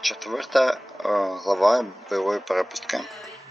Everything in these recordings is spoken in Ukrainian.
Четверта е, глава бойової перепустки.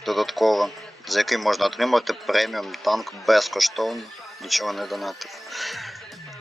Додаткова, за який можна отримати преміум танк безкоштовно, нічого не донатив.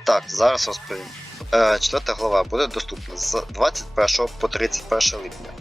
Так, зараз розповім. Е, Четверта глава буде доступна з 21 по 31 липня.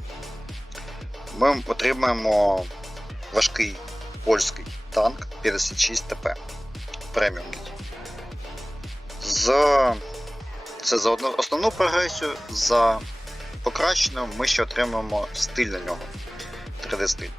Ми отримаємо важкий польський танк 56 ТП. Преміумний. За... Це за основну прогресію, за покращену ми ще отримаємо стиль на нього. 3D стиль.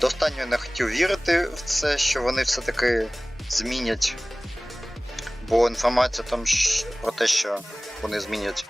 До останнього не хотів вірити в це, що вони все-таки змінять. Бо інформація там про те, що вони змінять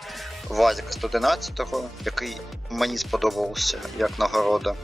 Вазік 111-го, який мені сподобався як нагорода.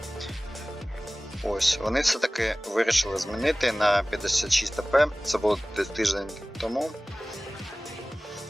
Ось, вони все-таки вирішили змінити на 56 ТП. Це було тиждень тому.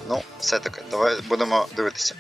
Ну, все-таки, давай будемо дивитися.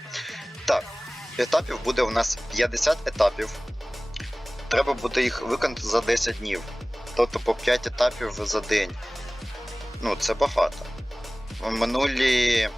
Так, етапів буде у нас 50 етапів. Треба буде їх виконати за 10 днів. Тобто по 5 етапів за день. Ну, це багато. Минулі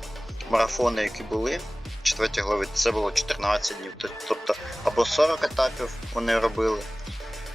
марафони, які були, в 4 главі, це було 14 днів. Тобто або 40 етапів вони робили,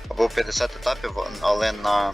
або 50 етапів, але на,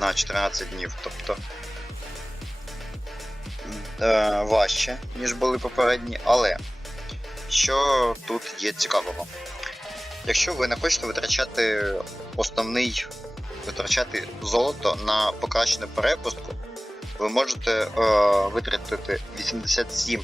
на 14 днів. Тобто е, важче, ніж були попередні, але що тут є цікавого? Якщо ви не хочете витрачати основний витрачати золото на покращену перепустку, ви можете е, витратити 87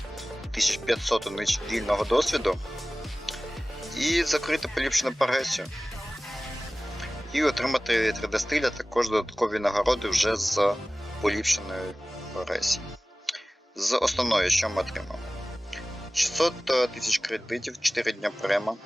500 одиниць вільного досвіду і закрити поліпшену прогресію. І отримати 3D стиль, а також додаткові нагороди вже з поліпшеної прогресії. З основної, що ми отримаємо? 600 тисяч кредитів, 4 дня према.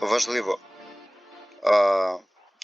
Важливо. Е,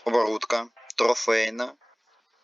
оборудка, трофейна.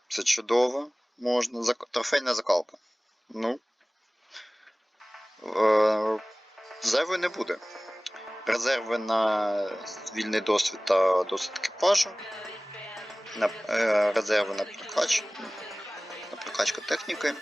Це чудово. Можна. Зак... Трофейна закалка. Ну. Е, зайвої не буде. Резерви на вільний досвід та досвід екіпажу. На, е, резерви на прокач, на прокачку техніки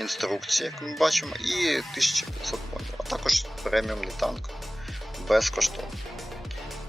інструкції, як ми бачимо, і 1500 бонів, а також преміумний танк безкоштовно.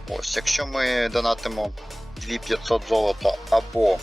Ось, якщо ми донатимо 2500 золота або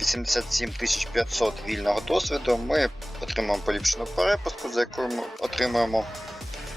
87 500 вільного досвіду, ми отримаємо поліпшену перепустку, за якою ми отримаємо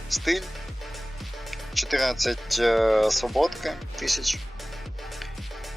стиль, 14 е, свободки тисяч,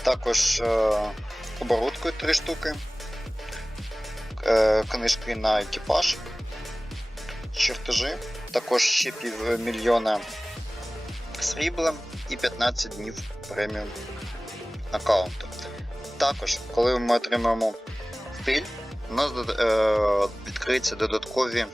також е, оборудкою 3 штуки книжки на екіпаж, чертежі, також ще півмільйона срібла і 15 днів преміум аккаунту. Також, коли ми отримаємо стиль, у нас е, відкриються додаткові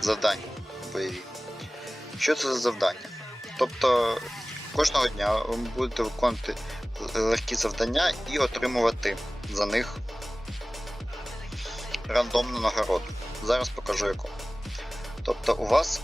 завдання бойові. Що це за завдання? Тобто кожного дня ви будете виконувати легкі завдання і отримувати за них рандомну нагороду. Зараз покажу яку. Тобто у вас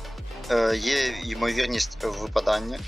е, є ймовірність випадання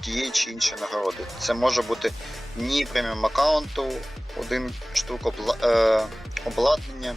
тієї чи іншої нагороди. Це може бути ні преміум аккаунту, один штук обла- е, обладнання,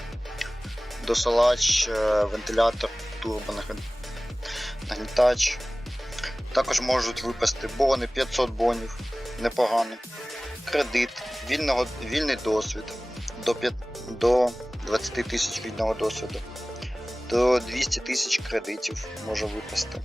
досилач, е, вентилятор, турбонагнітач. Також можуть випасти бони 500 бонів, непогано. Кредит, вільного, вільний досвід до, 5, до 20 тисяч вільного досвіду. До 200 тисяч кредитів може випасти.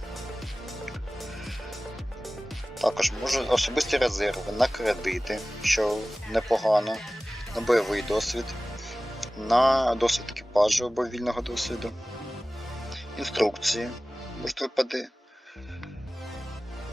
Також можуть особисті резерви на кредити, що непогано, на бойовий досвід, на досвід екіпажу або вільного досвіду, інструкції можуть випади.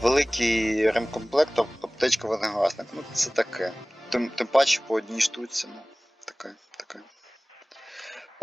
Великий ремкомплект, аптечка вогнегасник. Ну це таке. Тим, тим паче по одній штуці. Ну, таке, таке.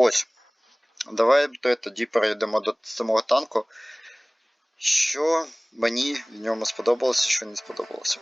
Ось. Давай то- тоді перейдемо до самого танку. Що мені в ньому сподобалося, що не сподобалося.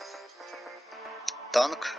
Танк.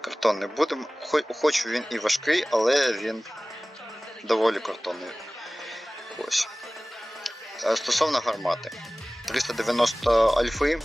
Картонний буде. Хо- Хоч він і важкий, але він доволі картонний. Ось. Е, Стосовно гармати. 390 альфи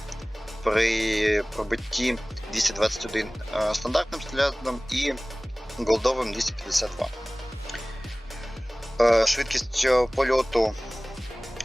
при пробитті 221 е, стандартним снарядом і голдовим 252. Е, Швидкість е, польоту,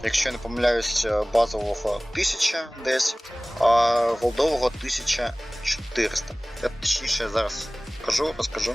якщо я не помиляюсь, е, базового 1000 десь, а голдового 1400. Я точніше зараз кажу, розкажу.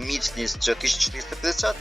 Міцність 1450,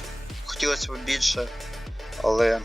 хотілося б більше, але.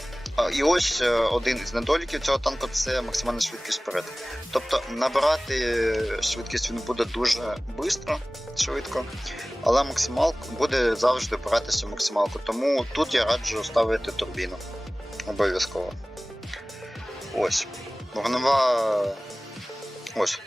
І ось один із недоліків цього танку це максимальна швидкість вперед. Тобто набирати швидкість він буде дуже швидко, швидко, але максималку буде завжди опиратися максималку. Тому тут я раджу ставити турбіну. Обов'язково. Ось. Вогнева. Ось.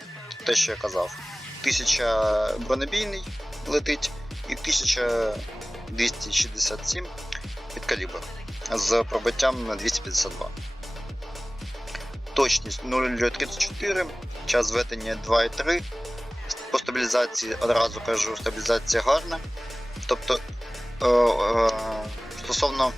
Те, що я казав. 1000 бронебійний летить і 1267 під калібр з пробиттям на 252. Точність 0,34, час зведення 2,3. По стабілізації одразу кажу, стабілізація гарна. Тобто е, е, стосовно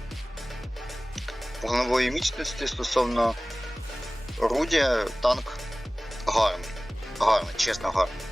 вогневої міцності, стосовно орудія, танк гарний. Гарний, чесно гарний.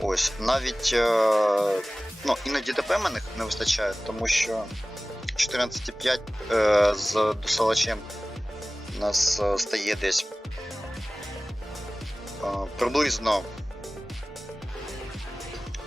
Ось, навіть е, ну, іноді ДПМаних не вистачає, тому що 14,5 е, з досилачем у нас е, стає десь е, приблизно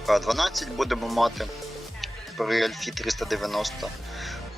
е, 12 будемо мати при Альфі 390.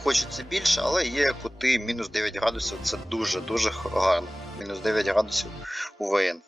Хочеться більше, але є кути мінус 9 градусів, це дуже-дуже гарно. Мінус 9 градусів у ВН.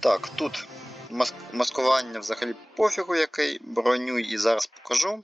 Так, тут мас- маскування взагалі пофігу який, броню і зараз покажу.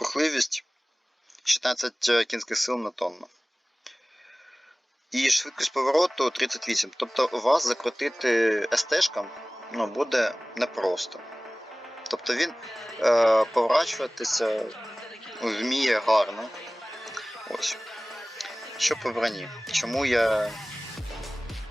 Рухливість 16 кінських сил на тонну. І швидкість повороту 38. Тобто вас закрутити СТ-шкам ну, буде непросто. Тобто він е, поворачуватися вміє гарно. Ось. Що по броні? Чому я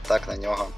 так на нього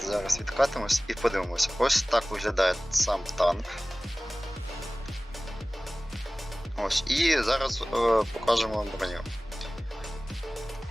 Зараз відкатимось і подивимося. Ось так виглядає сам танк. Ось, і зараз е, покажемо броню.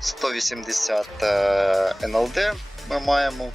180 е, НЛД ми маємо.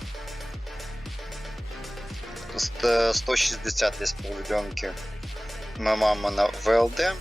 160 десь повідомки ми маємо на ВЛД.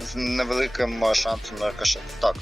З невеликим шансом на рикошет. Так,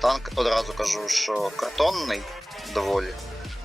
танк одразу кажу, що картонний доволі,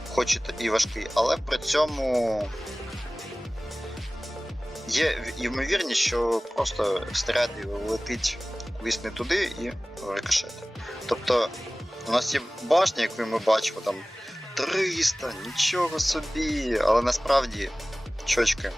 хоч і важкий, але при цьому є ймовірність, що просто снаряд летить кудись не туди і рикошет. Тобто у нас є башня, яку ми бачимо, там 300, нічого собі, але насправді чочки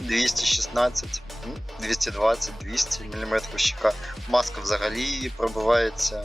216, 220, 200 мм щека. Маска взагалі пробивається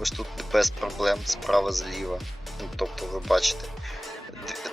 ось тут без проблем справа зліва. Ну, тобто ви бачите.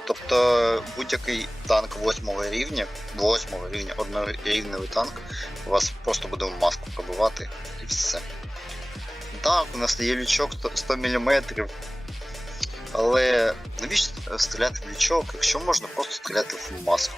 Тобто будь-який танк 8 рівня, 8 рівня, однорівневий танк, у вас просто буде в маску пробивати і все. Так, у нас є лючок 100 100 мм. Але навіщо стріляти в лючок, якщо можна просто стріляти в маску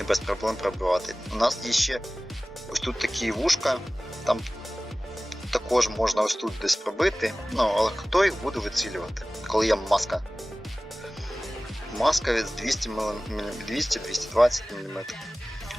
і без проблем пробивати. У нас є ще ось тут такі вушка, там також можна ось тут десь пробити. Ну, але хто їх буде вицілювати, коли є маска? Маска від 200 мм, 200-220 мм.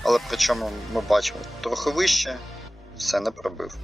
Але причому ми бачимо трохи вище, все не пробив.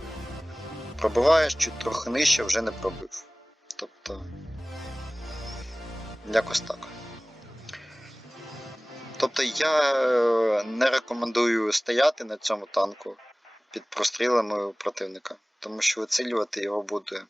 Пробиваєш, чуть трохи нижче, вже не пробив. Тобто. Якось так. Тобто я е, не рекомендую стояти на цьому танку під прострілами противника, тому що вицілювати його буде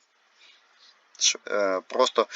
е, просто.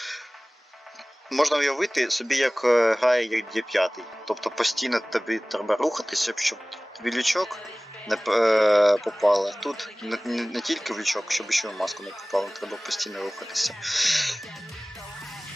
Можна уявити собі, як е, грає як Д5. Тобто постійно тобі треба рухатися, щоб тобі лючок не е, попало. Тут не, не, не тільки в лючок, щоб ще в маску не попало, треба постійно рухатися.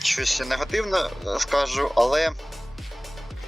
Щось я негативно е, скажу, але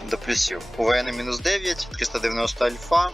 до плюсів. У ВН мінус 9, 390 альфа.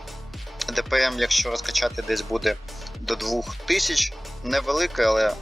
ДПМ, якщо розкачати, десь буде до 2000. Невелике, але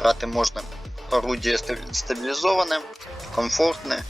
грати можна. Орудіє ста- стабілізоване, комфортне.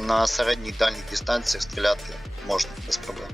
На середніх дальніх дистанціях стріляти можна без проблем.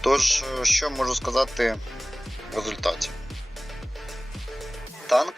Тож, що можу сказати в результаті? Танк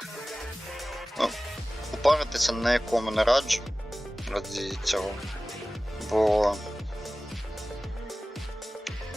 паритися на якому не раджу раді цього. Бо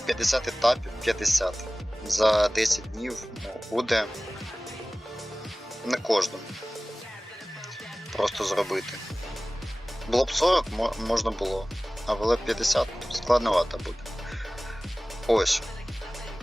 50 етапів, 50 за 10 днів ну, буде не кожному просто зробити. Було б 40, можна було, а було б 50, то складновато буде. Ось.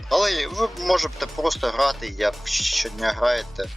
Але ви можете просто грати, як щодня граєте,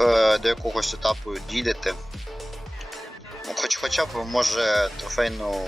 е, до якогось етапу дійдете. Ну, хоч хоча б може трофейну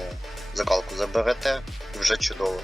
закалку заберете вже чудово.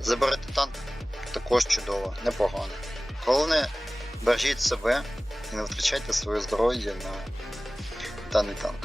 Заберете танк також чудово, непогано. Головне, бережіть себе і не втрачайте своє здоров'я на даний танк.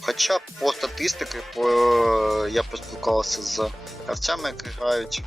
Хоча по статистиці по... я поспілкувався з гравцями, які грають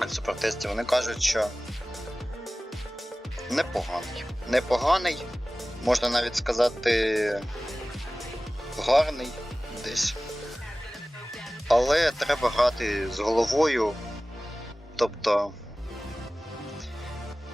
на супертесті, вони кажуть, що непоганий. Непоганий, можна навіть сказати гарний десь. Але треба грати з головою. Тобто,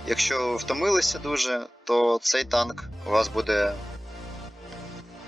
якщо ви втомилися дуже, то цей танк у вас буде.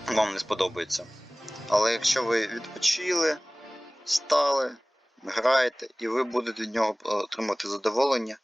вам не сподобається. Але якщо ви відпочили, стали, граєте, і ви будете від нього отримувати задоволення.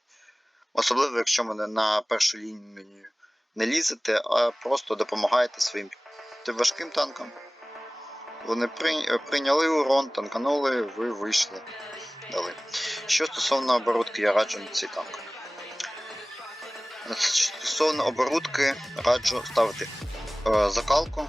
Особливо, якщо мене на першу лінію не лізете, а просто допомагаєте своїм важким танкам. Вони прийняли урон, танканули, ви вийшли. Дали. Що стосовно оборудки, я раджу на цей танк. Стосовно оборудки раджу ставити е, закалку,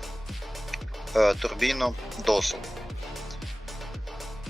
е, турбіну, досу.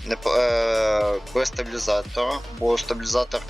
Не, е, Без стабілізатора, бо стабілізатор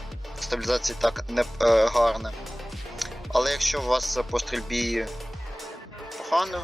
стабілізації так не е, гарне. Але якщо у вас по стрільбі погано,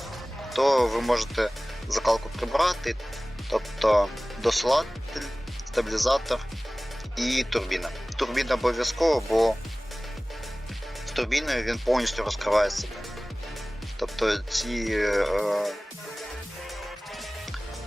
то ви можете закалку прибрати, тобто досилатель, стабілізатор і турбіна. Турбіна обов'язково, бо з турбіною він повністю розкриває себе. Тобто ці е,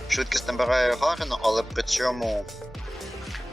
швидкість набирає гарно, але при цьому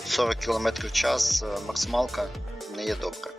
40 км в час е, максималка не є добре.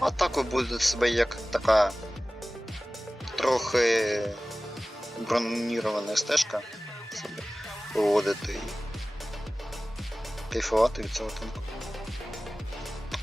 А так ви будете себе як така трохи бронірована стежка собі виводити і кайфувати від цього танку.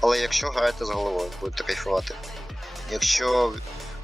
Але якщо граєте з головою, будете кайфувати. Якщо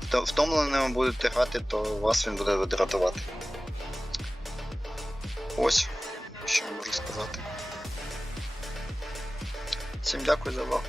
вто- втомленими будете грати, то вас він буде дратувати. Ось, що можу сказати. Всім дякую за увагу.